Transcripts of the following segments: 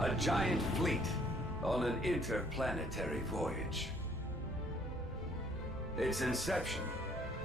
A giant fleet on an interplanetary voyage. Its inception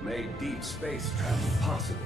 made deep space travel possible,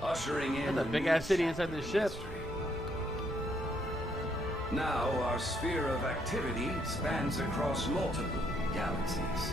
ushering in That's a big ass city inside this ship. Now our sphere of activity spans across multiple galaxies.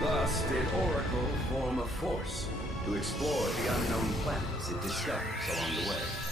Thus did Oracle form a force to explore the unknown planets it discovers along the way.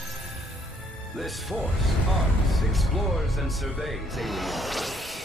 This force, ARKS, explores and surveys alien planets.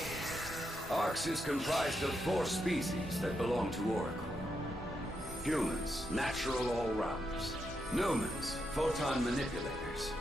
ARKS is comprised of four species that belong to Oracle. Humans, natural all-rounders. Newmans, photon manipulators.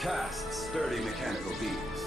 Casts, sturdy mechanical beings.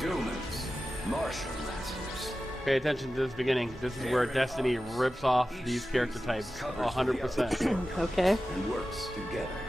Deumans, martial masters. Pay attention to this beginning. This is where Destiny rips off these character types 100%. Okay. And works together.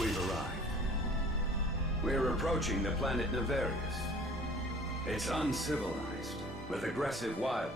We've arrived. We're approaching the planet Naberius. It's uncivilized, with aggressive wildlife.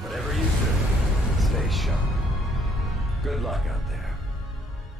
Whatever you do, stay sharp. Good luck out there.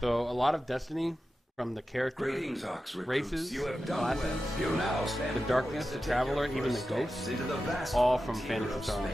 So a lot of Destiny from the character Greetings, Ox races, You have done classes, well. You now stand the darkness, the traveler, even the ghost, steps into the vast all from Phantasy Star.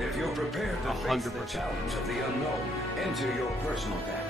If you're prepared to A face hundred the percent. challenge of the unknown, enter your personal data.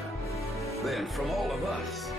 Then, from all of us,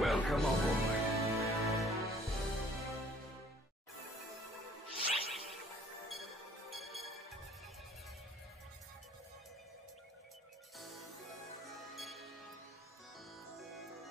welcome aboard.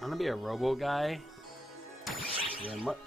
I'm gonna be a robo guy. Very much.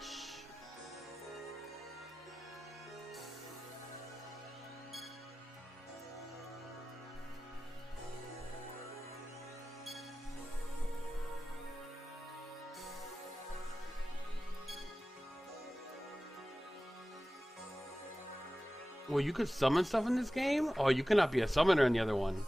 You could summon stuff in this game? Oh, you cannot be a summoner in the other one.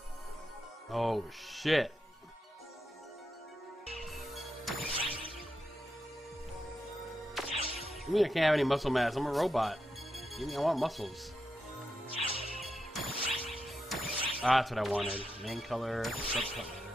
Oh, shit. I mean, I can't have any muscle mass. I'm a robot. Give me, I want muscles. Ah, that's what I wanted. Main color, subcolor.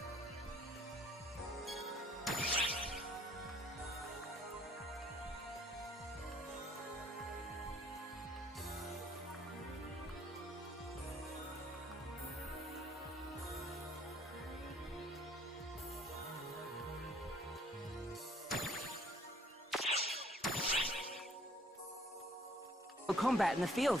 Combat in the field.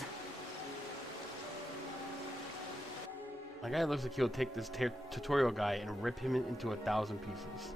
My guy looks like he'll take this tutorial guy and rip him into a thousand pieces.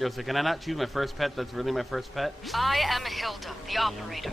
Yo, so can I not choose my first pet that's really my first pet? I am Hilda, the operator.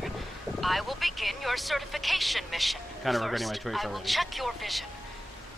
I will begin your certification mission. Kinda regretting my choice I will already. check your vision.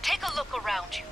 Take a look around you.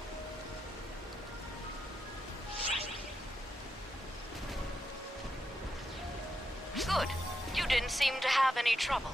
To trouble.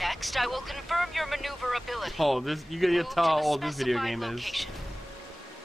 Next, I will confirm your maneuverability. Oh, this you gotta Move tell to how old this video specified game is.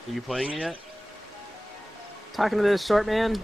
Are you playing it yet? Talking to this short man.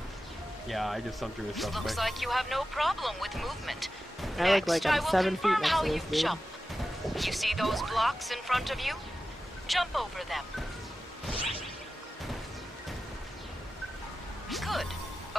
Yeah, I just thumbed through this stuff Looks quick. like you have no problem with movement. I look Next, like I I'm will seven feet confirm next how you dude. jump. You see those blocks in front of you? Jump over them. Good.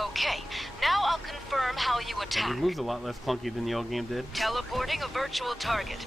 Okay. Now I'll confirm how you Yeah, attack. These moves a lot less clunky than the old game did. Teleporting a virtual target.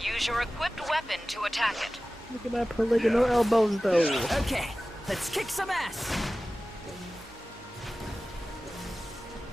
Use your equipped weapon to attack it. Look at my polygonal elbows, though. Okay, let's kick some ass.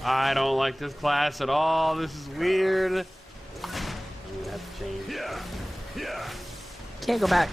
I don't like this class at all. This is weird. I'm gonna have to change. Can't go back.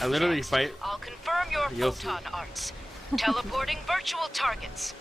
I literally fight. I'll confirm your You'll see. photon arts. Teleporting virtual targets.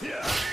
Yeah.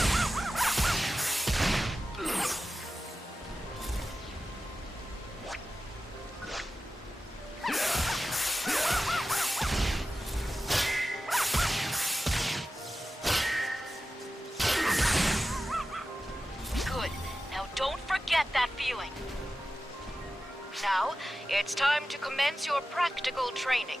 Now, it's time to commence your practical training.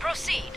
Proceed.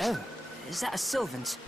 Oh, is that a Sylvan's?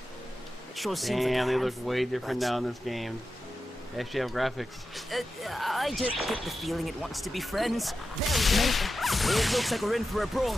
It sure seems Damn, like they look way different but- now in this game. They actually have graphics. Uh, I just get the feeling it wants to be friends. There we go. It looks like we're in for a brawl.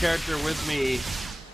Character with me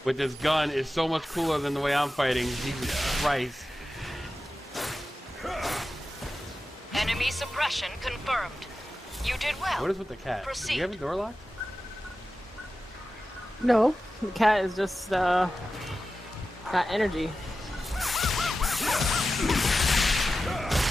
with this gun is so much cooler than the way I'm fighting. Jesus Christ. Enemy suppression confirmed. You did well. What is with the cat? Do Proceed. you have a door locked? No, the cat is just uh got energy.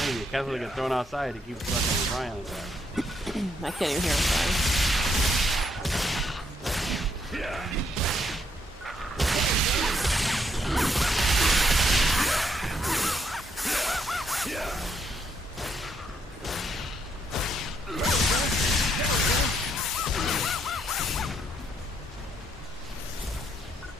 Hey, the cat's gonna get thrown outside to keep fucking crying like that. I can't even hear him crying.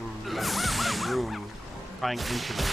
Of the freaking like, room, crying into me.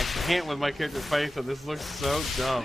I can't with my character fighting, so this looks so dumb.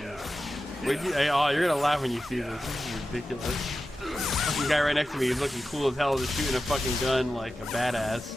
Wait, you, hey, oh, you're gonna laugh when you see this. This is ridiculous. Fucking guy right next to me is looking cool as hell, just shooting a fucking gun like a badass.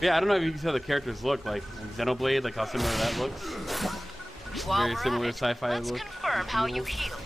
Yeah, I don't know if you can how the characters look, like Xenoblade, like how similar that looks. While Very similar sci-fi look. confirm how you heal.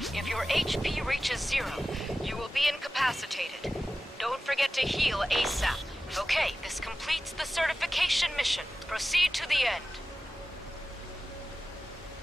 If your HP reaches zero, you will be incapacitated. Don't forget to heal ASAP. Okay, this completes the certification mission. Proceed to the end.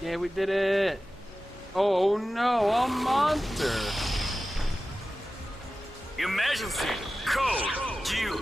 Yeah, we did it. Oh no, a monster. Emergency! Code! Duel!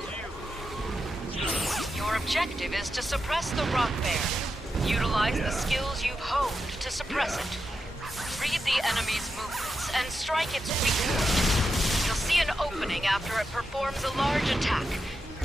Your objective is to suppress the rock bear. Utilize the skills you've honed to suppress it. Read the enemy's movements and strike its weak point. You'll see an opening after it performs a large attack.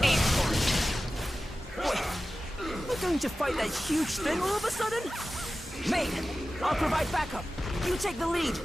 Aim for it. Wait, We're going to fight that huge thing all of a sudden? Mate, I'll provide backup. You take the lead.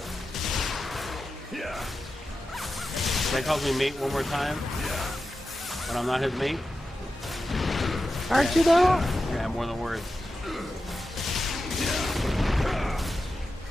Yeah. That calls me mate one more time. Yeah. When I'm not his mate. Aren't you though? Yeah, more than words.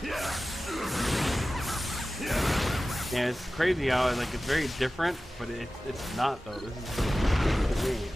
Yeah, it's crazy how like it's very different, but it, it's not though. This is the game.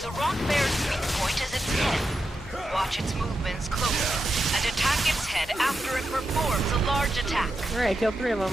The rock bear's weak point is its head. Watch its movements closely and attack its head after it performs a large attack. Alright, kill three of them.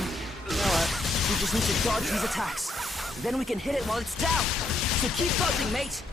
You know what? We just need to dodge these attacks. Then we can hit it while it's down. So keep buzzing, mate.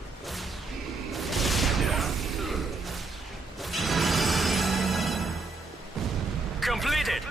Completed!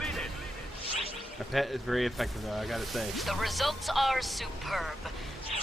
My pet is very effective though, I gotta say. The results are superb.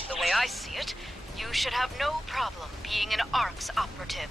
The way I see it, you should have no problem being an ARKS operative.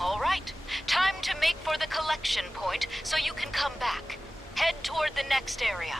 All right, time to make for the collection point so you can come back. Head toward the next area.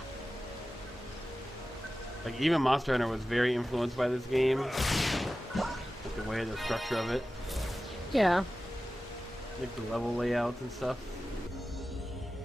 Like even Monster Hunter was very influenced by this game. Like the way the structure of it, Yeah. like the level layouts and stuff.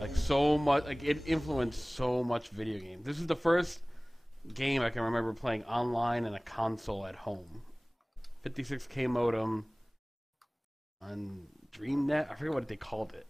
Like so much, like it influenced so much video games. This is the first game I can remember playing online and a console at home. 56k modem on DreamNet. I forget what they called it.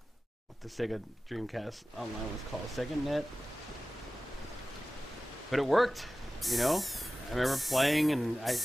What the Sega Dreamcast Online was called. Sega Net. But it worked, you know. I remember playing, and I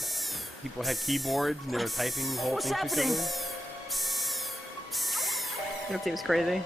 people had keyboards and they were typing whole What's things happening? other. That seems crazy.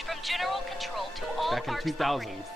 Message from General Control to all Back in Arch 2000. operatives.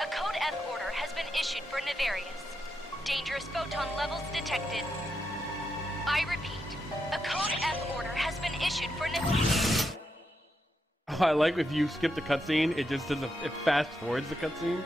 A Code F order has been issued for Naberius. Dangerous photon levels detected. I repeat, a Code F order has been issued for Naberius. Oh, I like if you skip the cutscene, it just does a, it fast forwards the cutscene.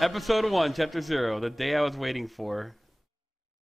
Episode one, chapter zero, the day I was waiting for,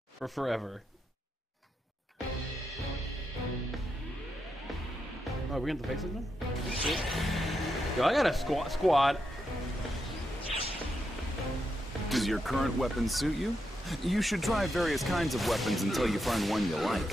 for forever. Oh, are we going to face them? I got a squad. Squad. Does your current weapon suit you? You should try various kinds of weapons until you find one you like.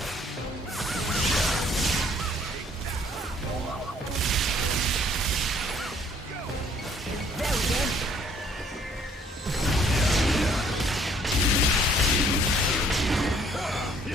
There we go.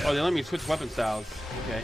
Oh, they let me switch weapon styles. Okay.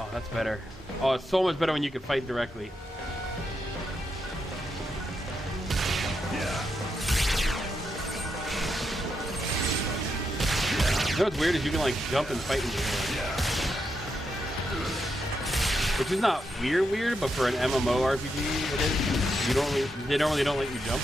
Oh, that's better. Oh, it's so much better when you can fight directly. You know what's weird is you can like jump and fight in the air. Which is not weird weird, but for an MMO RPG it is. You don't really, they normally don't let you jump.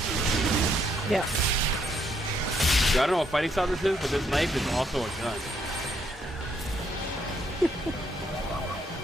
Yeah. Yeah, I don't know what fighting style this is, but this knife is also a gun.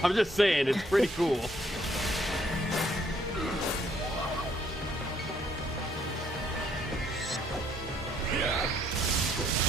I'm just saying, it's pretty cool.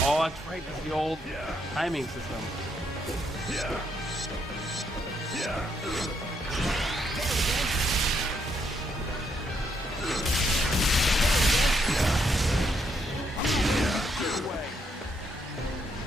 Oh, that's right. That's the old timing system.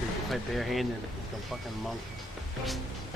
You can fight barehanded like a fucking monk.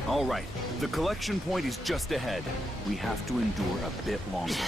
All right, the collection point is just ahead. We have to endure a bit longer.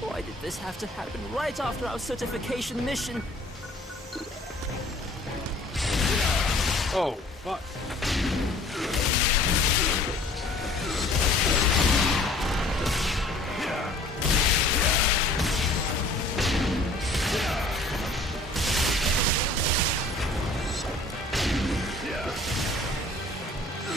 Why did this have to happen right after our certification mission? Oh, fuck.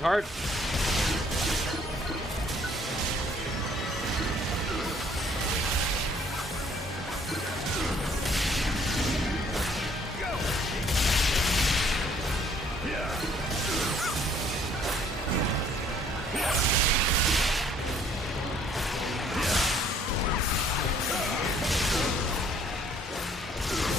My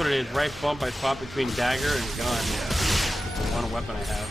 what it is. Right bump, I swap between dagger and gun. It's the one weapon I have.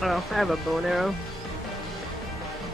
Oh, I have a bow and arrow.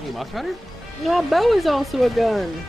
You Mouse Rider? No, a bow is also a gun.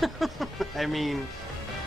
I mean,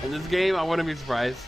in this game, I wouldn't be surprised.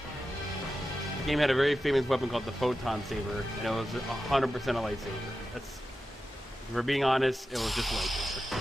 The game had a very famous weapon called the Photon Saber, and it was 100% a lightsaber. That's, if we're being honest, it was just a lightsaber.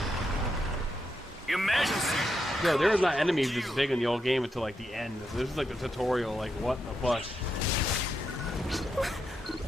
Emergency! Yo, there was not enemies this big in the old game until like the end. This is like the tutorial, like what the fuck?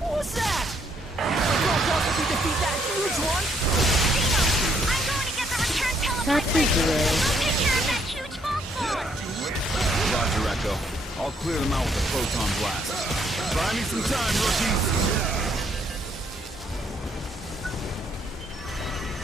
What was that? I can't possibly defeat that huge one! I'm going to get the return That's teleportation. great. I'll take care of that huge boss. Roger, Echo. I'll clear them out with a photon blast. Buy me some time, rookies.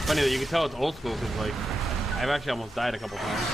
Funny that you can tell it's old school because like I've actually almost died a couple times.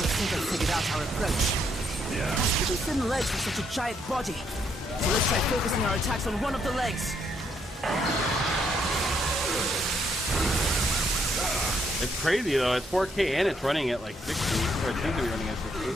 I think I figured out our approach. Yeah. Has pretty thin legs for such a giant body. So let's try focusing our attacks on one of the legs. It's crazy though. It's 4K and it's running at like 60, or it seems to be running at 60.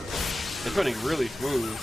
It's running really smooth.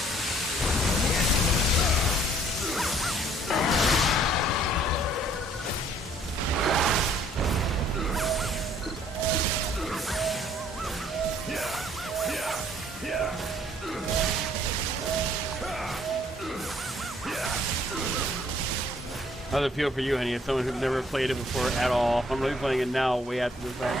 Another feel for you, honey, as someone who's never played it before at all. I'm really playing it now, way after the fact.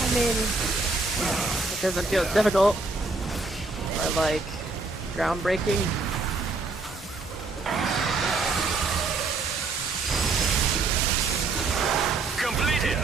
I mean, it doesn't feel difficult or like groundbreaking. Completed.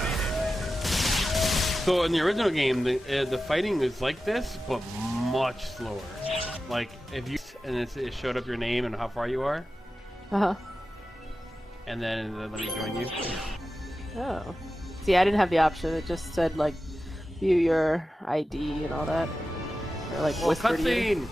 So in the original game, the uh, the fighting is like this, but much slower. Like if you and it showed up your name and how far you are, Uh huh. and then uh, let me join you. Oh. See, I didn't have the option. It just said like view your ID and all that, or like Well, cutscene.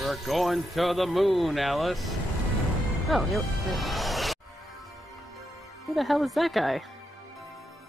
We're going to the moon, Alice. Oh. Who the hell is that guy?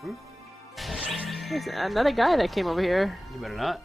Hmm? There's another guy that came over here. You better not.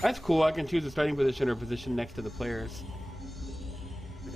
That's cool. I can choose a starting position or position next to the players.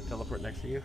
I can teleport next to you.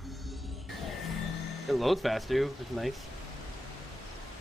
It loads fast too. It's nice.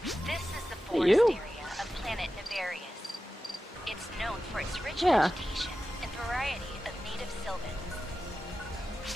This is the forest you. area of planet Naberius. It's known for its rich Yeah. vegetation and variety of native sylvans.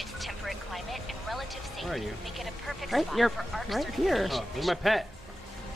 Its temperate climate and relative Where are safety you? make it a perfect Right, spot oh, you're for arc right here. Oh, look at my pet.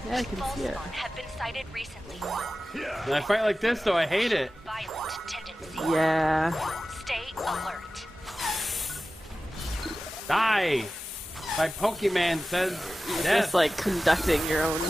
Yeah, I can see it. Falspawn have been sighted recently. When I fight like this, though, I hate it. Violent tendency. Yeah. Stay alert. Die! My Pokemon says death. Just like conducting your own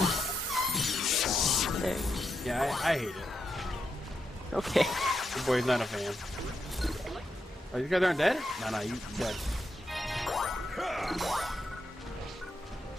thing. Yeah, I, I hate it. Okay. The boy's not a fan. Oh, you guys aren't dead? No, no, you dead.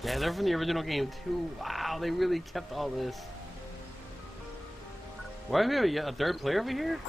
Yeah, they're from the original game too. Wow, they really kept all this. Why do we have a, a third player over here?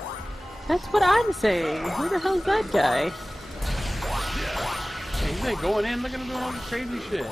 That's what I'm saying. Who the hell's that guy? Hey, he's like going in, look at him doing all this crazy shit.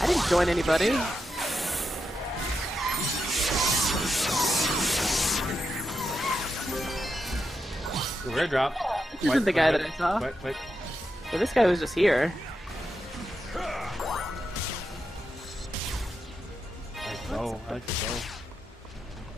I didn't join anybody. The rare drop. This isn't the guy that I saw. Quick, quick. So this guy was just here. I like the bow.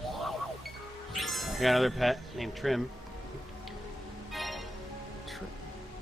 I got another pet named Trim.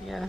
Yeah.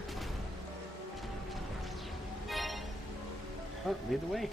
Oh, lead the way.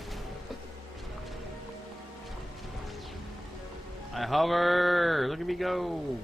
I hover. Look at me go.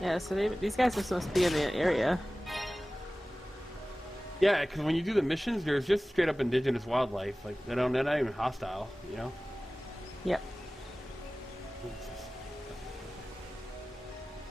Yeah, so they, these guys are supposed to be in the area. Yeah, because when you do the missions, there's just straight up indigenous wildlife. Like they don't, they're not even hostile. You know. Yep.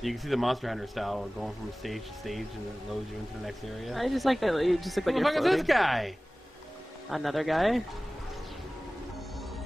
You can see the Monster Hunter style going from stage to stage, and it loads you into the next area. I just like that you just look like Who the fuck is this guy? Another guy.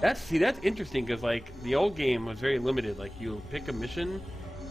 That's see, that's interesting because like the old game was very limited. Like you pick a mission,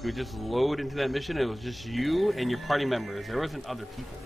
you would just load into that mission. And it was just you and your party members. There wasn't other people.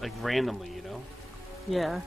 Like randomly, you know. Yeah.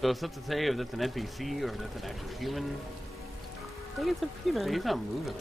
So it's tough to say if that's an NPC or if that's an actual human. I think it's a human. He's not moving.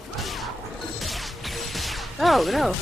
Oh no.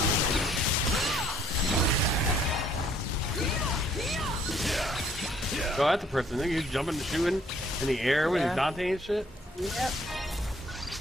Oh, that's a person. He's jumping and shooting in the air with Yeah. his Dante and shit. Yep.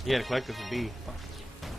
Yeah, to collect this be. Fuck.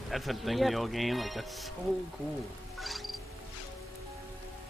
That's a thing in the old game. Like that's so cool.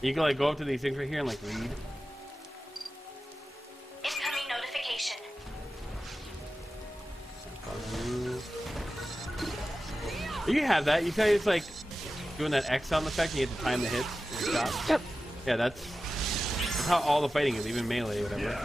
You can like go up to these things right here and like read. You can have that. You tell you it's like doing that X sound effect and you have to time the hits and stop. Yep. Yeah, that's, that's how all the fighting is, even melee, whatever.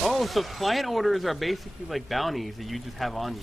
Oh, so client orders are basically like bounties that you just have on you,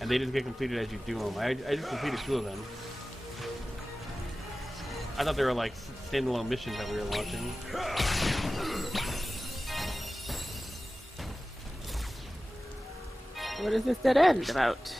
and they just get completed as you do them. I, I just completed two of them. I thought they were like standalone missions that we were launching. What is this dead end about?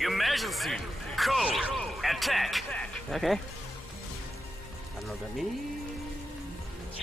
Emergency. Code. Attack. Okay, I don't know what that means.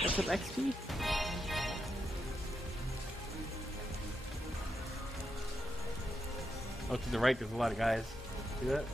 that's some XP. Oh, to the right, there's a lot of guys. See that?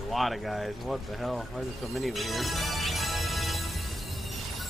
A lot of guys. What the hell? Why is there so many over here?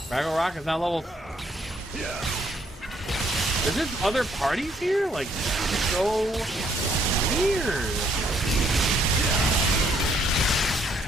Fraggle Rock is now level. Is this other parties here? Like, so weird.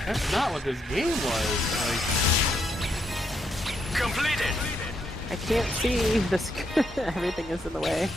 That's not what this game was. Like, Completed. I can't see the sc- everything is in the way.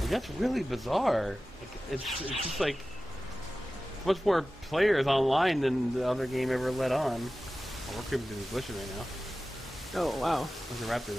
Like, that's really bizarre. Like, it's it's just like much more players online than the other game ever let on. Oh, we're creeping through these bushes right now. Oh wow. Where's the raptor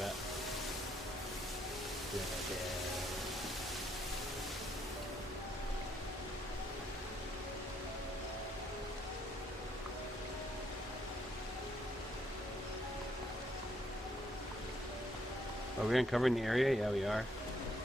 Are we uncovering the area? Yeah, we are.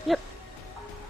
Yep.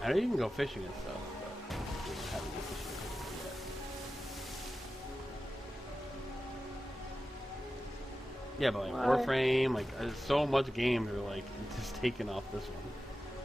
I know you can go fishing and stuff, but we haven't been fishing yet. Yeah, but like? Warframe, like uh, so much games are like just taken off this one.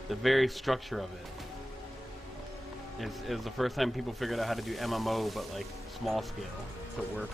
The very structure of it is is the first time people figured out how to do MMO, but like small scale to work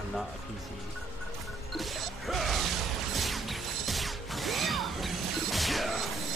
on not a PC.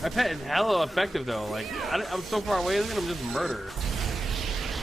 My pet is hella effective though. Like I, am so far away, look at him just murder.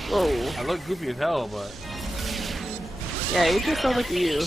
Whoa. I look goofy as hell, but Yeah, you just look at you.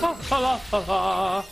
Ha, ha, ha,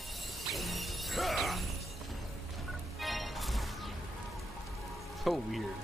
So weird.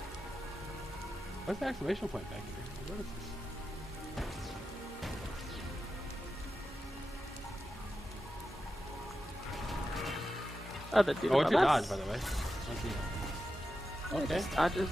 What's the exclamation point back here? What is this? Oh, the dude Oh, what's your dodge, by the way? Yeah, Okay. just dodges.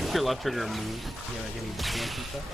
What's your left trigger move? You know, like any fancy stuff?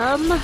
Um.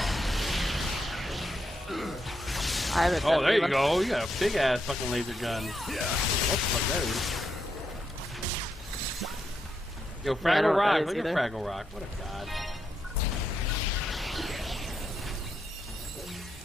I haven't. Oh, there you much. go. Oh, you got a big ass fucking laser gun. Yeah. What the fuck that is? Yo, Fraggle know what that Rock. Look at. Fraggle Rock. What a god.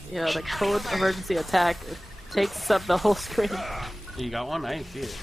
You know, the code emergency attack it takes up the whole screen. You got one? I didn't see it.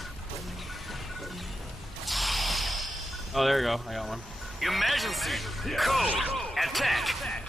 Oh, there you go. I got one. Emergency. Code. Attack.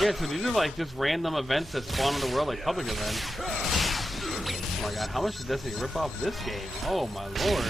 Yeah, so these are like just random events that spawn in the world, like public events. Oh my god, how much did Destiny rip off this game? Oh my lord.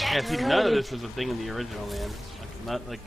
Yeah, see, none of this was a thing in the original, man. Like, not like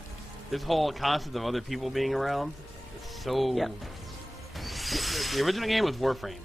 this whole concept of other people being around. Is so. Yep. The, the original game was Warframe.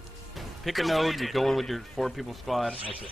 Pick a node, you go in with your four people squad. That's it.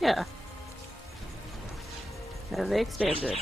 Yeah. And they expanded.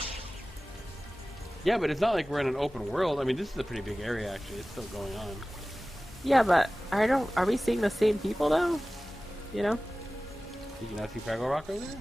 Yeah, but it's not like we're in an open world. I mean, this is a pretty big area, actually. It's still going on. Yeah, but I don't. Are we seeing the same people though? You know? Did you not see Fraggle Rock over there?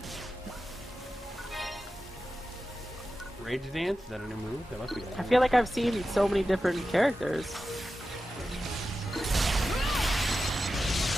Rage Dance? Is that a new move? That must be. I feel like I've seen so many different characters.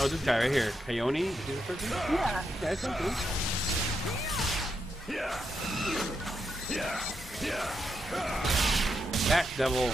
Oh, this guy right here, Coyote. You see this person? Yeah. Yeah, Back Devil.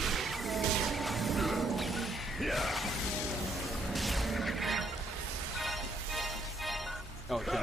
Oh, no.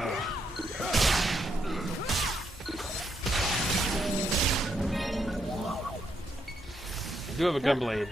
I do have a gun blade.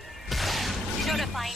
Notifying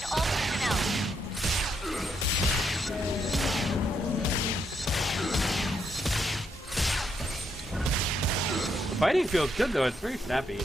fighting feels good though. It's very snappy.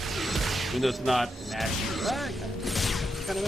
Even though it's not mashy. Kind of, kind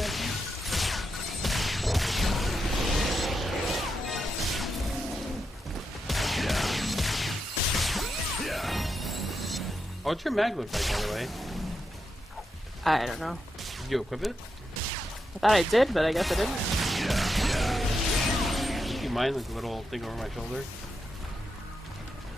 what's your mag look like, by the way? I don't know. Did you equip it? I thought I did, but I guess I didn't. Yeah, yeah. You mind the little thing over my shoulder?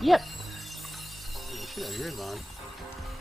Yep. Should have yours on.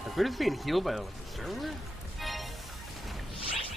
Like, we're just being healed by the, what, the server?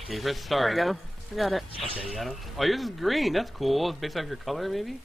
Okay, you press There we go. I got it. Okay, you got it. Oh, yours is green. That's cool. It's based off your color, maybe?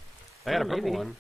I got Oh, a purple maybe. one.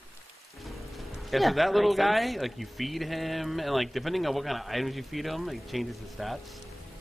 Yeah, Yeah, so that little guy, sense. like you feed him, and like depending on what kind of items you feed him, it changes his stats.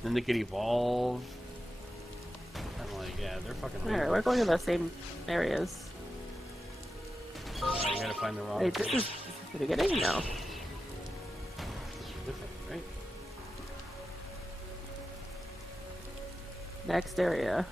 Then they can evolve. I'm like, yeah, they're fucking. Alright, we're going to the same areas. Oh, you gotta find the wrong. Wait, this is, the beginning? No. Next area.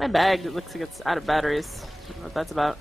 My mag looks like it's out of batteries. I don't know what that's about.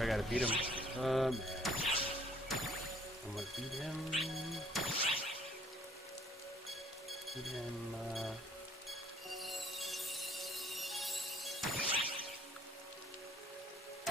I gotta beat him. Um, I'm gonna beat him. Feed him. Uh,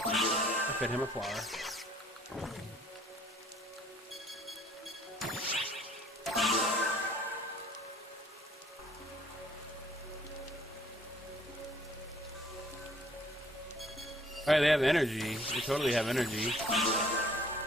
I fed him a flower. Alright, they have energy. They totally have energy.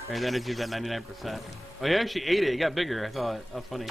Alright, the energy's at 99%. Oh, he actually ate it. It got bigger. I thought. That was funny.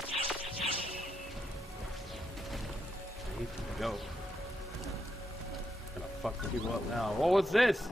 He needs to go. Gonna fuck people up now. Whoa, what's this?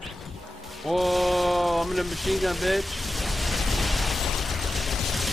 Whoa, I'm in a machine gun, bitch.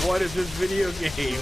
What is this video game?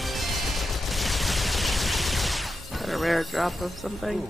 Got a rare drop of something. Ooh.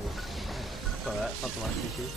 Saw that. Something like this.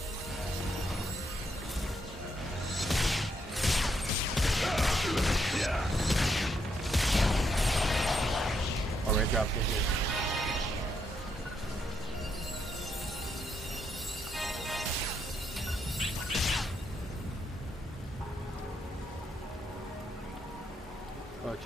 Oh, red drops right here.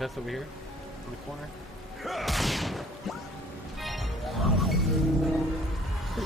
Chest over here in the corner.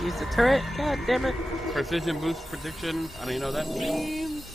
Use the turret. God damn it. Precision boost prediction. I don't even know what that means.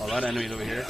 Oh, that enemy's over here.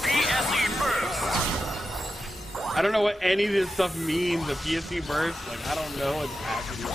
PSE burst. I don't know what any of this stuff means. The PSE burst. Like, I don't know what's happening.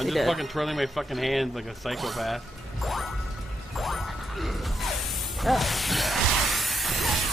I'm just fucking twirling my fucking hands like a psychopath. Oh,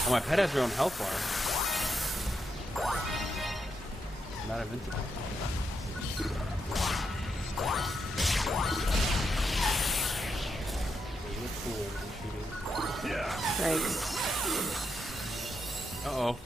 Oh, my pet has their own health bar. Not invincible. Cool thanks. Uh oh.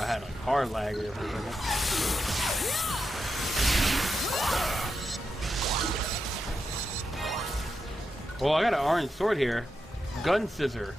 I had a hard lag there for a second. Well, I got an orange sword here. Gun scissor.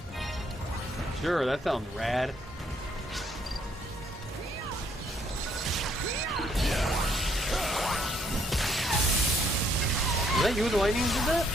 Sure, that sounds rad. Is that you with the lightning did that?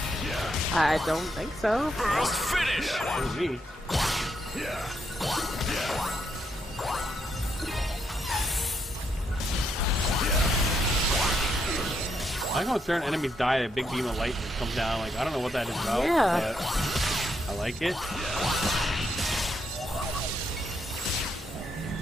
I don't think so. Burst finish. That was me. I like how certain enemies die, a big beam of light just comes down. Like, I don't know what that is about. Yeah. but I like it.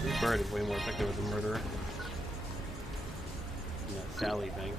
This bird is way more effective as a murderer. than that Sally thing.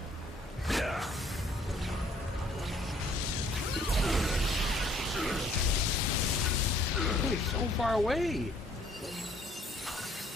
Oh, he's so far away.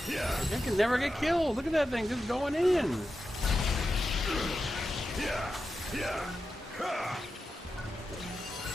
Yeah. I can never get killed. Look at that thing just going in.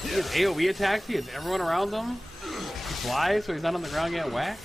He has AoE attacks. He has everyone around him. He flies, so he's not on the ground getting whacked.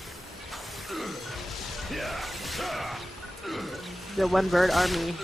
The one bird army.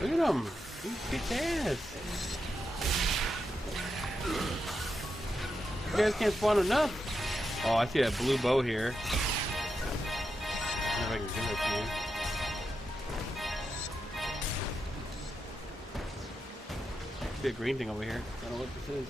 Look at him. He kicks ass. You guys can't spawn enough. Oh, I see a blue bow here. I don't know if I can give it to you. See a green thing over here. I don't know what this is.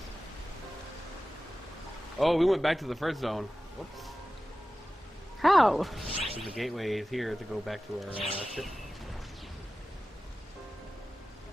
Oh, we went back to the first zone. Whoops. How? So the gateway is here to go back to our uh, ship.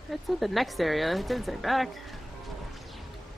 It said the next area. It didn't say back.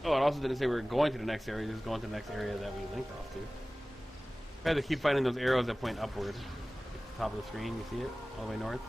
Oh, it also didn't say we were going to the next area, just going to the next area that we linked off to. We have to keep finding those arrows that point upward. At the top of the screen, you see it? All the way north.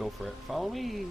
Go for it. Follow me!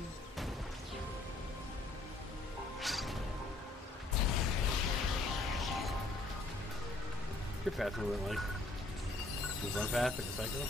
You're fast moving, like. Just run fast like a psycho.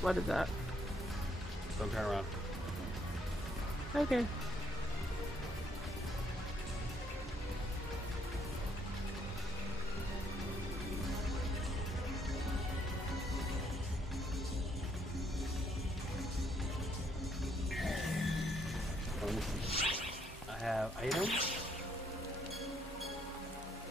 What is that? Don't turn around. Okay.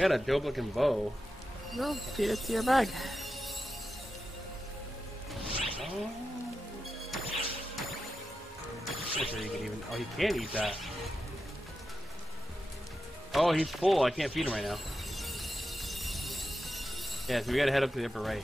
I got a dope looking bow. No, feed it to your mag. Oh. I'm sure you can even. Oh, he can't eat that. Oh, he's full. I can't feed him right now. Yeah, so we gotta head up to the upper right.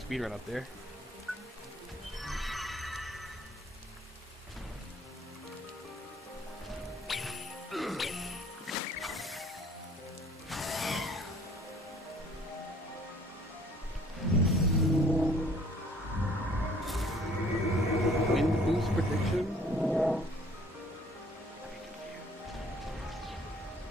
Speed run up there.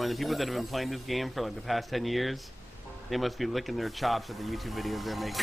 Man, the people that have been playing this game for like the past 10 years, they must be licking their chops at the YouTube videos they're making.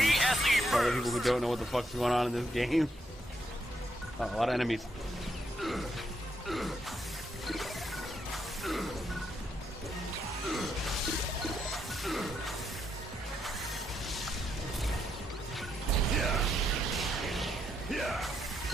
For the people who don't know what the fuck's going on in this game. Oh, a lot of enemies.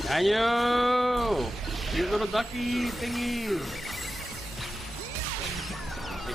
Ayo! These little ducky thingies!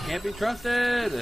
They can't be trusted!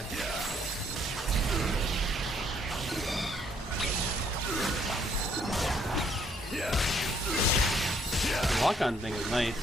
The lock-on thing is nice.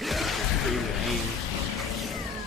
It's pretty easy to aim.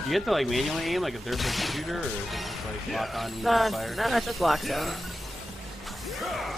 You get to like manually aim like a third-person shooter, or is it just like lock-on and Nah, fire? nah, it's just lock-on One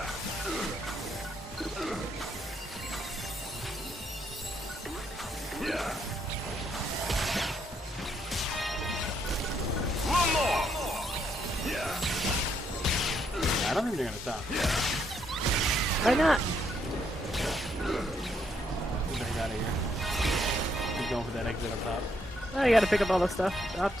pick up all the stuff. Dropped.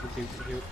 Shoot, shoot, shoot, shoot.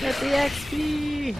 Get the XP!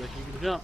Like you can jump.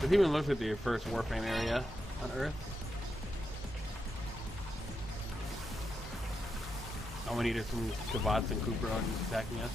This even looks like the first Warframe area on Earth. All we need is some Gavots and Cooper attacking us.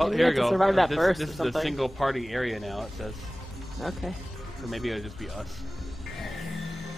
Oh, here we go. survive that this, burst this is the something. single party area now, it says. Okay. So maybe it'll just be us.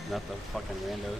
Not the fucking randos.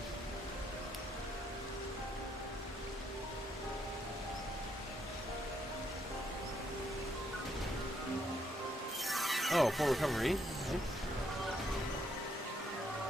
Oh, full recovery. Nice.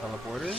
Teleporter.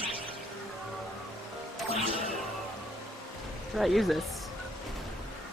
Should I use this?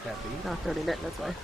Happy. No, 30 minutes, that's why.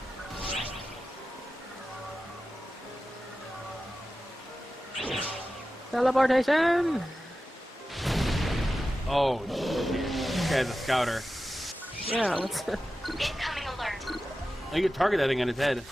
Teleportation! Oh, shit. This guy's a scouter. Yeah, what's Incoming alert. Oh, you can target that thing on his head.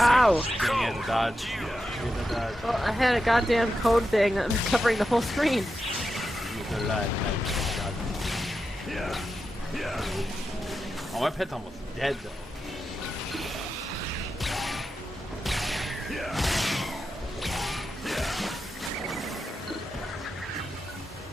Ow! He dodge. He dodge. Well, I had a goddamn code thing that was covering the whole screen. Oh, my pet's almost dead though.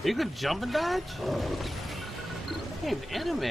You could jump and dodge? Game's anime.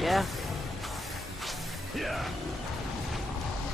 Yeah. Yeah.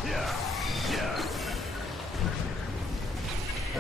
Yeah. Yeah.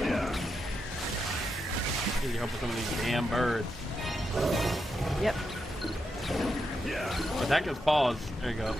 Yeah. Need help with some of these damn birds. Attack his paws. There you go.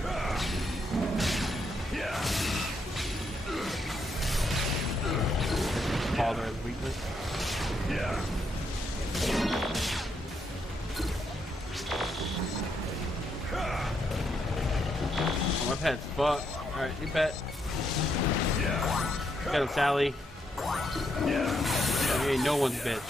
Paws are his weakness. Oh, my pet's fucked. Alright, you pet. Got him, Sally. You ain't no one's bitch.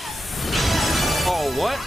Oh, what?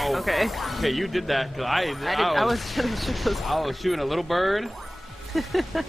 Oh, Okay. Okay, you did that, cause I, I, did, I was trying to shoot those. I was shooting a little bird.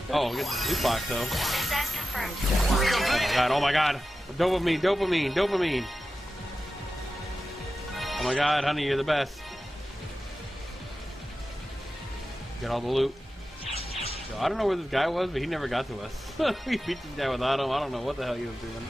oh, get the loot box though. Success confirmed. Oh my god, oh my god. Dopamine, dopamine, dopamine. Oh my god, honey, you're the best. Get all the loot. Yo, I don't know where this guy was, but he never got to us. we beat this guy without him. I don't know what the hell he was doing.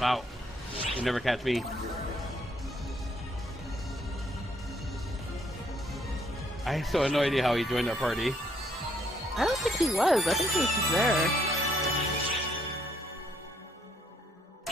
Wow. You never catch me. I still have no idea how he joined our party. I don't think he was. I think he was just there.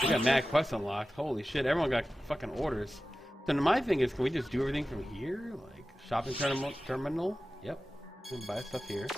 We got mad quests unlocked. Holy shit, everyone got fucking orders. So my thing is, can we just do everything from here? Like, shopping terminal? terminal? Yep. We can buy stuff here.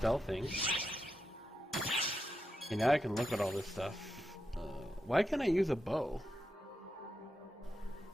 Sell things. Okay, now I can look at all this stuff. Uh, why can't I use a bow?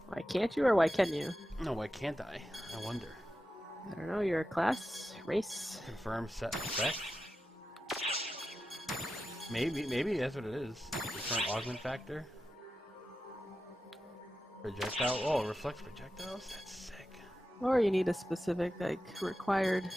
Why can't you or why can you? No, why can't I? I wonder. I don't know. Your class, race. Confirm set effect? Maybe, maybe that's what it is. Confirm augment factor? Projectile? Oh, reflects projectiles? That's sick. Or you need a specific like required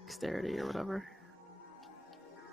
dexterity or whatever.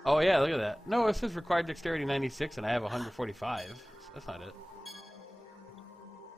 Oh yeah, look at that. No, it says required dexterity 96 and I have 145. So that's not it.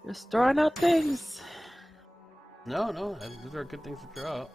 Just throwing out things. No, no, those are good things to out.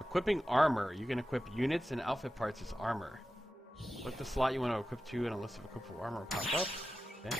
Equipping armor. You can equip units and outfit parts as armor. Look the slot you want to equip to and a list of equipable armor will pop up. Okay.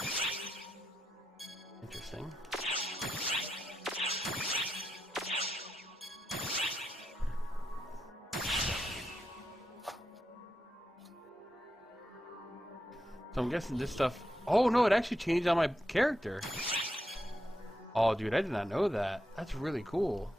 Interesting. I'm guessing this stuff. Oh no, it actually changed on my character. Oh, dude, I did not know that. That's really cool.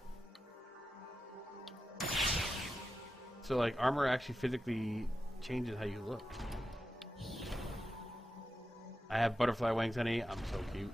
So like armor actually physically changes how you look. I have butterfly wings, honey. I'm so cute.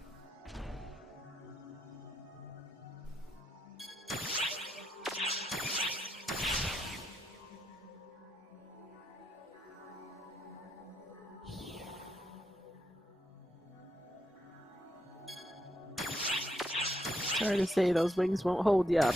Sorry to say, those wings won't hold you up.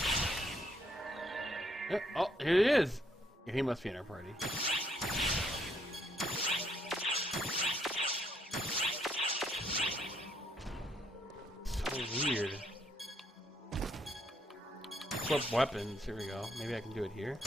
Oh, here it is. He must be in our party. So weird. Equip weapons. Here we go. Maybe I can do it here.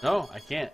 No, I can't.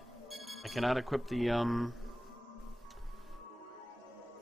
I cannot equip the um.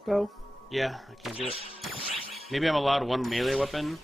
Go. Yeah, I can't do it. Maybe I'm allowed one melee weapon.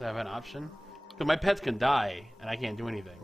To have an option. Because my pets can die, and I can't do anything.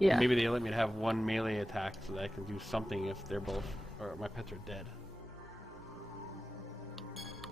Yeah. Maybe they let me have one melee attack so that I can do something if they're both, or my pets are dead.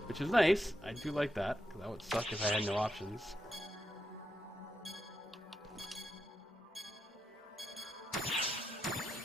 Which is nice. I do like that, because that would suck if I had no options.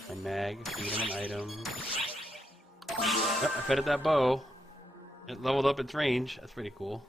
My mag, feed him an item. Yep, I fed it that bow. It leveled up its range. That's pretty cool.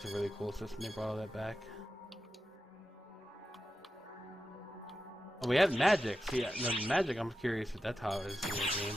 That's a really cool system. They brought all that back. Oh, we have magic. See, uh, the magic. I'm curious if that's how it is in the game.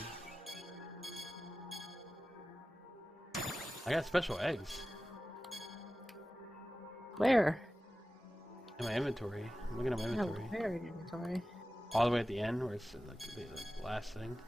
I got special eggs Where? in my inventory. I'm looking at my Yeah, inventory. where in inventory? All the way at the end, where it's like the, the last thing.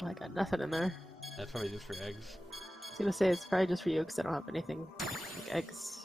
Well, I got nothing in there. That's probably just for eggs. I was gonna say it's probably just for you because I don't have anything like eggs.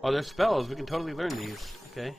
Oh, there's spells. We can totally learn these. Okay.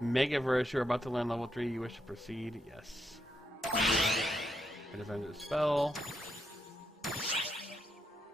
Megiverse, you're about to learn level 3. You wish to proceed? Yes. I just learned the spell.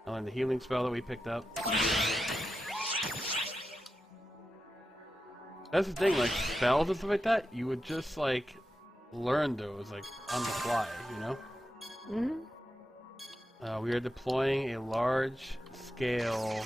I learned the healing spell that we picked up. That's the thing, like spells and stuff like that, you would just like learn those like on the fly, you know? hmm Uh, we are deploying a large scale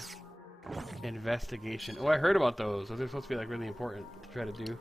investigation. Oh, I heard about those. Those are supposed to be like really important to try to do.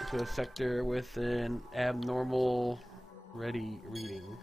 Into a sector with an abnormal ready reading.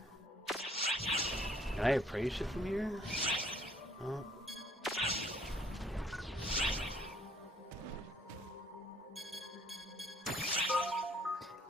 Can I appraise shit from here? Oh.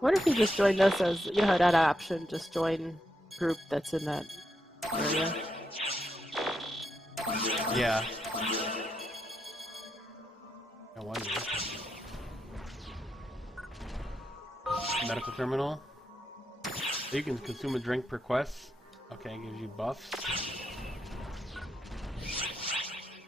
What if you just joined us as you know that option? Just join group that's in that area. Yeah. I wonder. Medical terminal. You can consume a drink per quest. Okay, gives you buffs.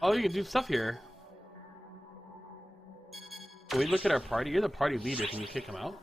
Oh, you can do stuff here. Can we look at our party? You're the party leader. Can you kick him out?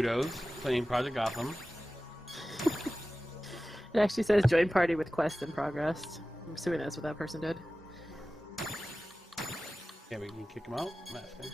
Kudos playing Project Gotham. It actually says join party with quest in progress. I'm assuming that's what that person did. Yeah, we can kick him out. I'm asking.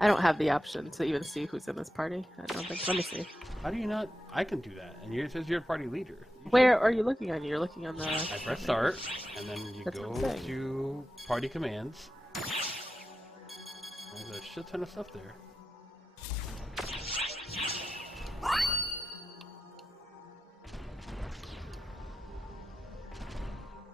I don't have the option to even see who's in this party. I don't think. Let me see. How do you not? I can do that, and you it says you're a party leader. You Where are you looking on? You're looking on the. I press start, and then you That's go what I'm saying. to party commands. There's a shit ton of stuff there.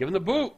Give him the boot.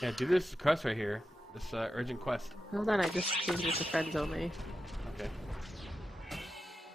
Yeah, do this quest right here. This uh, urgent quest. Hold on, I just changed it to friends only. Okay.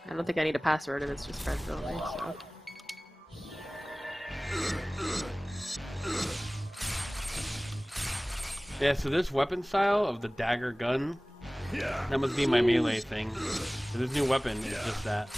I don't think I need a password, and it's just friends only. So. Yeah, so this weapon style of the dagger gun, that must be my melee thing. This new weapon is just that.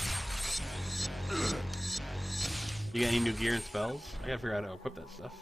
You got any new gear and spells? I gotta figure out how to equip that stuff.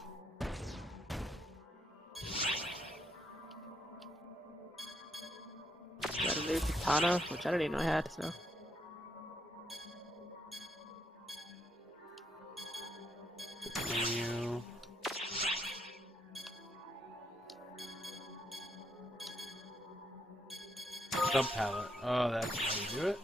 Got a new katana, which I didn't even know I had. So. Sub palette. Oh, that's how you do it.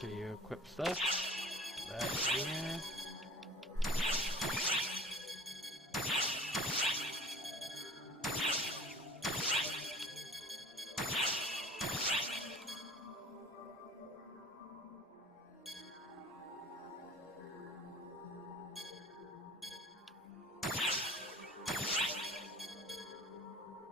So you equip stuff. That here.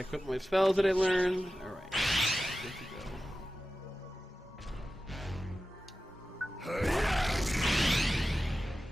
Equip my spells that I learned. Alright.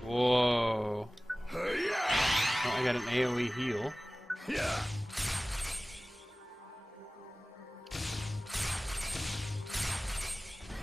Whoa. Oh, I got an AoE heal. Yeah.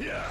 Yeah.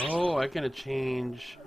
Oh, I can change.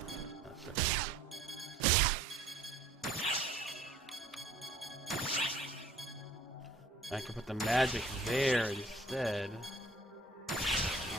Magic there instead.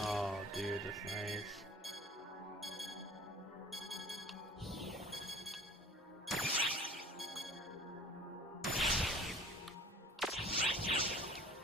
Oh, dude, that's nice.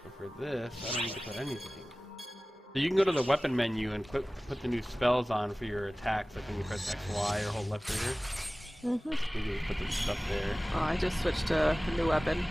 But for this, I don't need to put anything. So you can go to the weapon menu and put put the new spells on for your attacks, like when you press X, Y, or hold left trigger. Mm-hmm. You can put the stuff there. Oh, I just switched to a new weapon.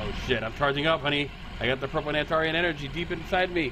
Oh shit, I'm charging up, honey. I got the purple Natarian energy deep inside me.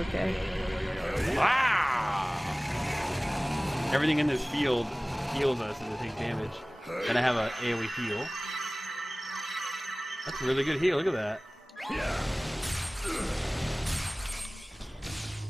Okay. Ah! Everything in this field heals us as it takes damage. And I have a AoE heal. That's a really good heal, look at that.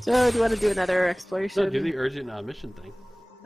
So, do you want to do another exploration? So do the urgent uh, mission thing.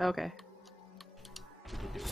Okay. We can do it.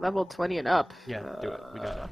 Level 20 and up. Yeah, do it. We got it.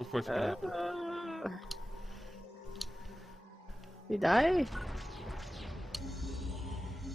Of course, got it. Uh, you die?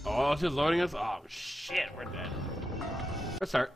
Oh, it's just loading us? Oh, shit, we're dead. Let's start.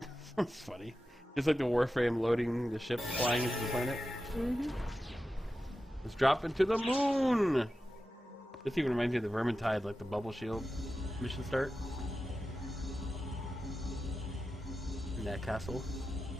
That's funny. Just like the Warframe loading the ship flying into the planet. Mm-hmm. Let's drop into the moon! This even reminds me of the Vermintide, like the bubble shield mission start. In that castle.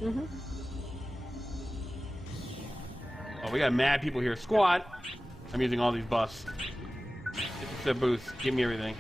Mm-hmm. Oh, we got mad people here. Squad! I'm using all these buffs. It's a boost. Give me everything.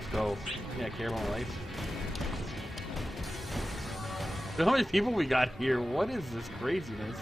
Let's go. Yeah, care about my life. Look how many people we got here. What is this craziness?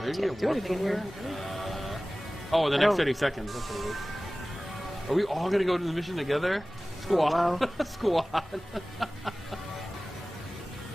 Are you Can't gonna do work anything somewhere? here. Uh, oh, the I next don't- 30 seconds. That's what it is. Are we all gonna go to the mission together? Oh, Squad. wow. Squad.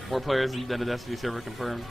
More players than a Destiny server confirmed.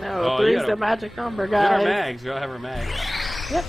No, Oh, you three's the magic number, guys. got our mags. We all have our mags. Yep.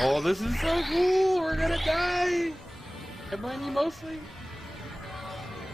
Oh, this is so cool. We're gonna die. I mostly?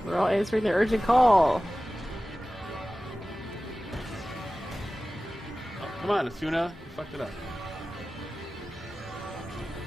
We're all answering the urgent call. Oh, come on, Asuna. You fucked it up.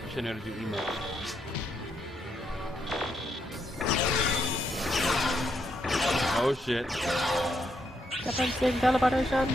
I should know how to do emotes. Oh shit. Teleportation.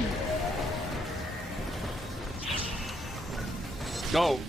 Go. Um,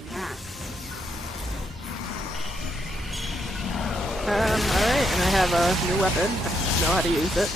alright, and I have a new weapon. I know how to use it.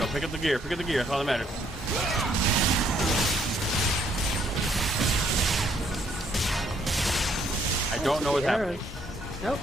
Go pick up the gear. Pick up the gear. That's all that matters. I don't know what's The happening. Nope.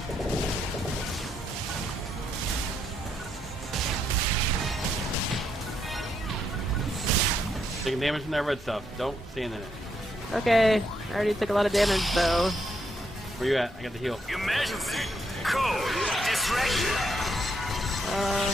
Taking damage from that red stuff. Don't stand in it. Okay, I already took a lot of damage though. Where you at? I got the heal. Emergency. Code. Distraction. Uh,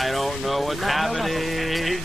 I don't know what's happening.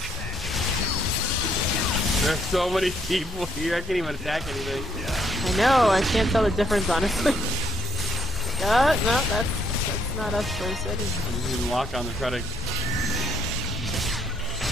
There's so many people here. I can't even attack anything. I know, I can't tell the difference honestly. uh, no, that's that's not us person. I'm using lock on to try to.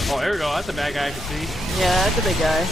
Oh, there we go. That's a bad guy I can see. Yeah, that's a big guy.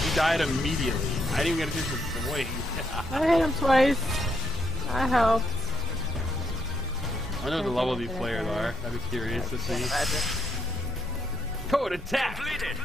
He died immediately. I didn't even get a chance to swing. I hit him twice. I helped. I know what the level these players are. I'd be curious to see. Code attack! Completed.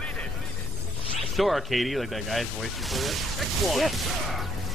So arcadey, like that guy's voice before this. Excellent!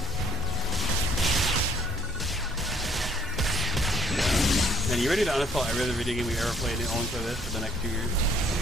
Man, you ready to uninstall every other video game we ever played and only play this for the next two years?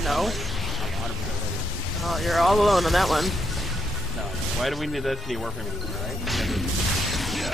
No. I'm 100% ready. Oh, you're all alone on that one. No. Why do we need Destiny Warframe anymore, right? Yeah.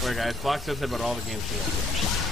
Alright guys, Phlox says about all the games she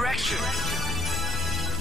Distraction.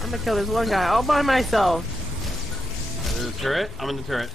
I'm gonna kill this one guy all by myself. There's a turret? I'm in the turret.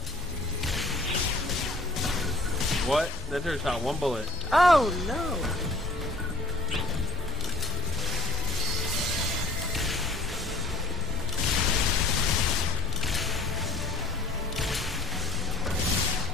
What? That turret shot one bullet. Oh no.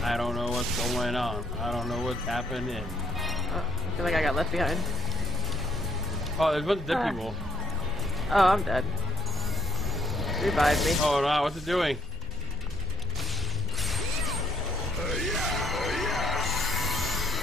I don't know what's going on. I don't know what's happening. Oh, I feel like I got left behind. Oh, there's a bunch of dead Ah. people. Oh, I'm dead. Revive me. Oh no, what's it doing?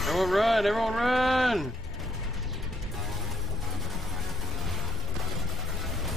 Everyone run! Everyone run!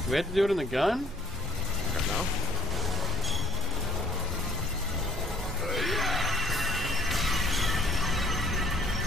Do we have to do it in the gun? I don't know.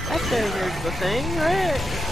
That triggered the thing, right?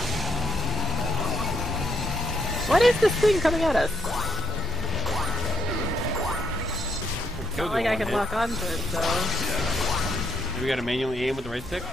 What is this thing coming at us? Killed Not like I can hit. lock onto it, so. Do we gotta manually aim with the right stick?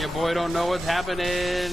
Your boy don't know what's happening.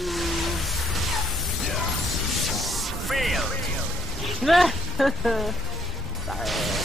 Fail. Sorry.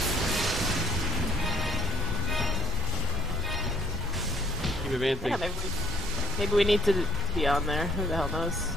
Keep advancing. Yeah, maybe we, maybe we need to be on there. Who the hell knows?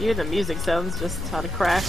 Even the music sounds just on a crack.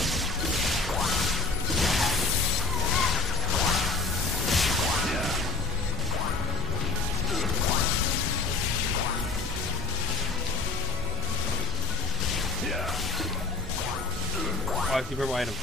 Oh, I see purple item.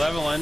Leveling.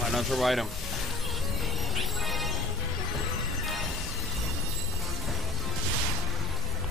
Why not purple item?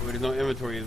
There's no inventory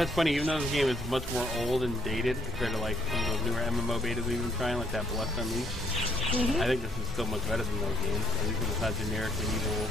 know, it's funny, even though this game is much more old and dated compared to like some of those newer MMO betas we've been trying, like that Blessed Unleashed, Mm-hmm. I think this is still much better than those games. At least it's not generic and evil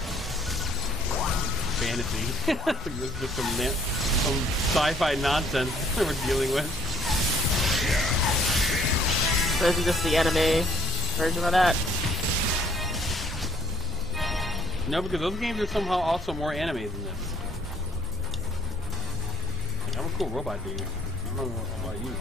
fantasy. this is just some, some sci-fi nonsense that we're dealing with. So this is just the anime version of that. No, because those games are somehow also more anime than this. Like, I'm a cool robot dude. I don't know about you.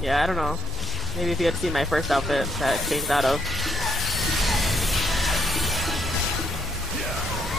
Yeah, I don't know. Maybe if you had seen my first outfit that it changed out of.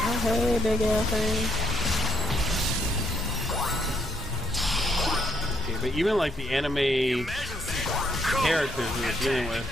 Oh, hey, big ass thing. Okay, but even like the anime characters we we're dealing with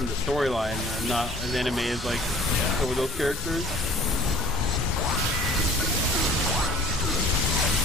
in the storyline are not as anime as like of those characters.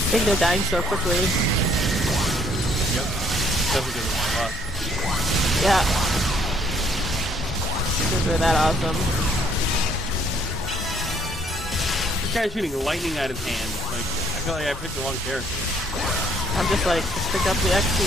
I think they're dying so quickly. Yeah. Because they're that awesome. This guy's shooting lightning out of his hand. Like I feel like I picked the wrong character. I'm just like, just pick up the XP.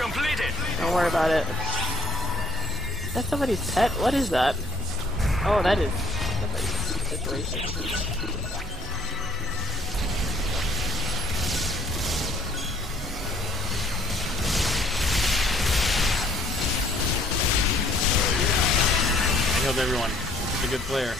Completed. Don't worry about it. That's somebody's pet? What is that? Oh, that is somebody's situation. Killed everyone. He's a good player.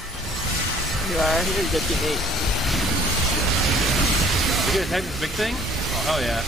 You are. You're a good teammate. You gonna attack this big thing? Oh hell yeah.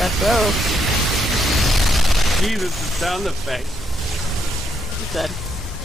That's so. Jesus, the sound effect. You said.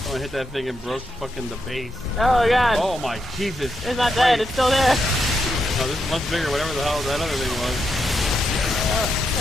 Someone hit that thing and broke fucking the base. Oh god. Oh my Jesus. It's not dead. It's still there. No, this is much bigger, whatever the hell that other thing was.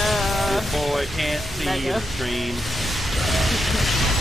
Uh, This boy can't see the screen.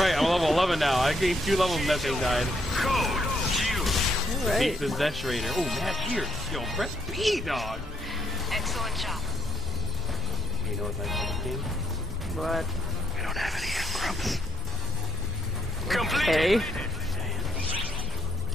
right, I'm level 11 now. I gained two levels and that thing died. Code. Use. all right. Beat the Zesh Oh, Matt here. Yo, press B, dog. Excellent job. You know what's nice about this game? What? We don't have any grubs. Completed. Hey.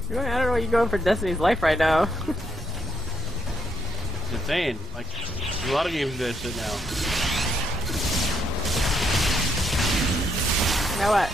Going, I don't know what you're going for Destiny's life right now. Just saying. Like, a lot of games do that shit now. Now what?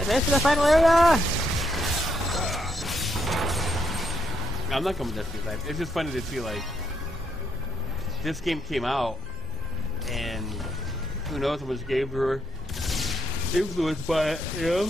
Advance to the final area! I'm not coming to Destiny's Life. It's just funny to see, like, this game came out, and who knows how much games were influenced by it, you know?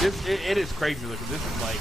This it, it is crazy looking. This is like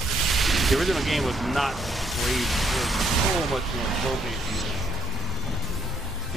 the original game was not crazy. It was so much more paced.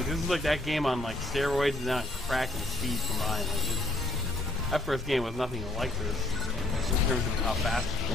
Like, this is like that game on like steroids and not crack and speed combined. Like this, that first game was nothing like this in terms of how fast it's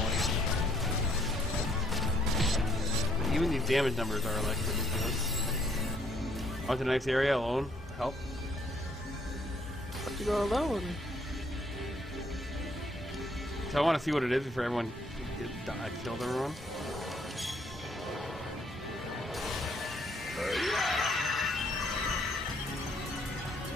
going. Even these damage numbers are like ridiculous. On to the next area alone. Help. But you go alone. So I want to see what it is before everyone gets, uh, kills everyone.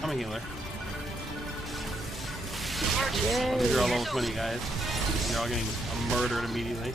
I'm a healer. These are all level 20 guys. You're all getting murdered immediately.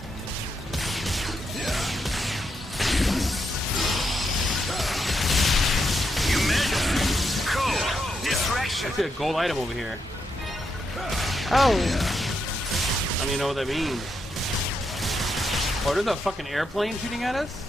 You measure. Code. Distraction. I see a gold item over here. Oh, I don't even know what that means. Oh, there's the fucking airplane shooting at us?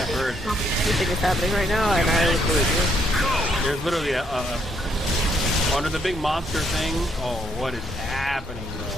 That bird. everything is happening right now, and I would believe you. There's literally a, a, a under the big monster thing. Oh, what is happening, bro?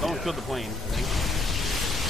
Someone killed the plane. I think.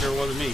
Sure, wasn't me.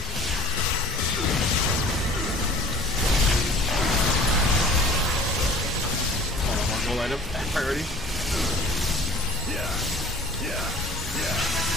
Hold on, one gold item. Priority. Yeah. Yeah. Yeah,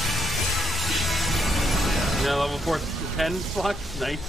level 4 10 blocks. Nice.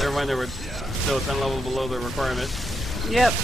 Never mind, they were still 10 level below the requirement. Yep.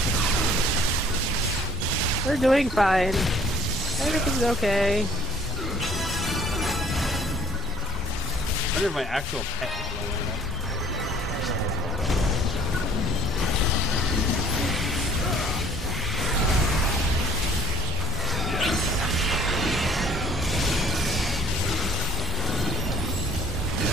We're doing fine. Everything's okay. I wonder if my actual pet is low enough.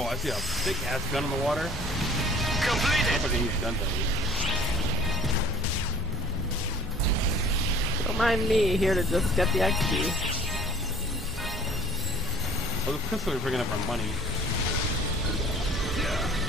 Oh, I see a big ass gun in the water. I Completed. hope I can use guns on. Don't mind me here to just get the XP. Oh, the pistol is bringing up our money.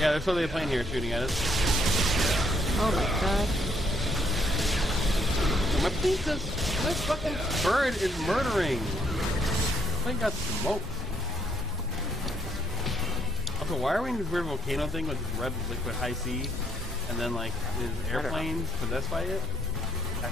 Yeah, there's totally a plane here shooting at us. Oh my god. My plane just, my fucking bird is murdering. Plane got smoked. Also, why are we in this weird volcano thing with this red liquid high sea, and then like is airplanes possessed by it? Us? I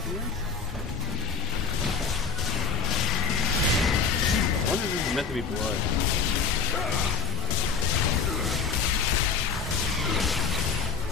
wonder if this is meant to be blood.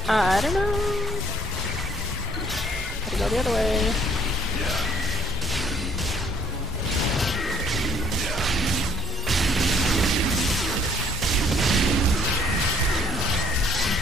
Uh, I don't know. Gotta go the other way.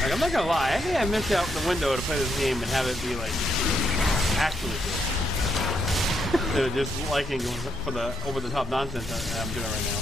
Like, I'm not gonna lie, I think I missed out the window to play this game and have it be like actually good. Instead of just liking for the over the top nonsense that I'm doing right now.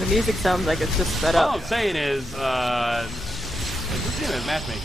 The music sounds like it's just set All up. I'm saying is, uh, like, this game is matchmaking.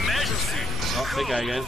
Emergency. Oh, big guy again.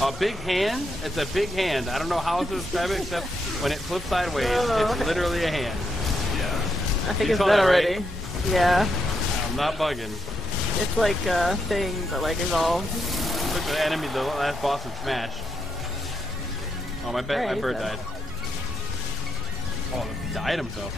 A big hand. It's a big hand. I don't know how else to describe it except when it flips sideways, Oh, it's literally a hand. Yeah. I think You it's that, right? already. Yeah. I'm not bugging. It's like a thing that like evolves. Look at the enemy, the last boss in Smash. Oh, my, ba- my bird died. Oh, the, the items though.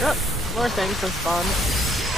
Yep. More things to spawn.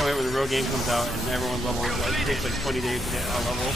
Wait when the real game comes out and everyone level like it takes like 20 days to get a level.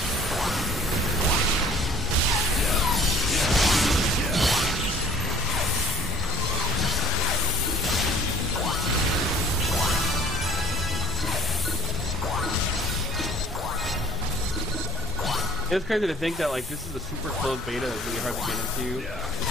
It's crazy to think that like this is a super closed beta that's really hard to get into,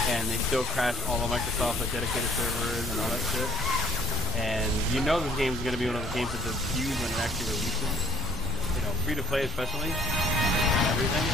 and they still crash all of Microsoft's like dedicated servers and all that shit. And you know this game is going to be one of the games that's huge when it actually releases. You know, free to play especially, and everything.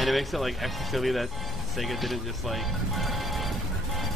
And it makes it like extra silly that Sega didn't just like,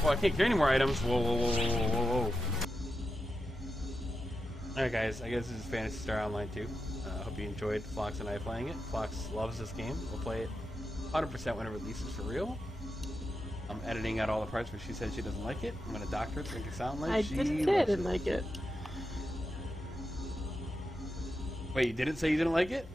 well, I can't carry any more items. Whoa, whoa, whoa, whoa, whoa, whoa. Alright guys, I guess this is Phantasy Star Online 2. I uh, hope you enjoyed Phlox and I playing it. Phlox loves this game. We'll play it 100% when it releases for real. I'm editing out all the parts where she said she doesn't like it. I'm gonna doctor it to make it sound like I she didn't say I didn't like it. Wait, you didn't say you didn't like it?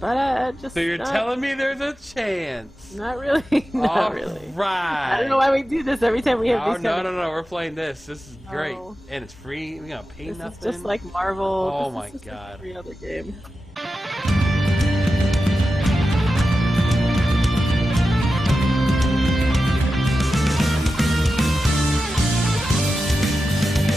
But I I just. So you're not, telling me there's a chance? Not really. not All really. Right. I don't know why we do this every time we have Oh, these. no, kind no, no, we're playing this. This is great. Oh. And it's free. We gotta pay This nothing. is just like Marvel. Oh this my is just like God. every other game.